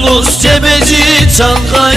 Ulus cebeci Çankaya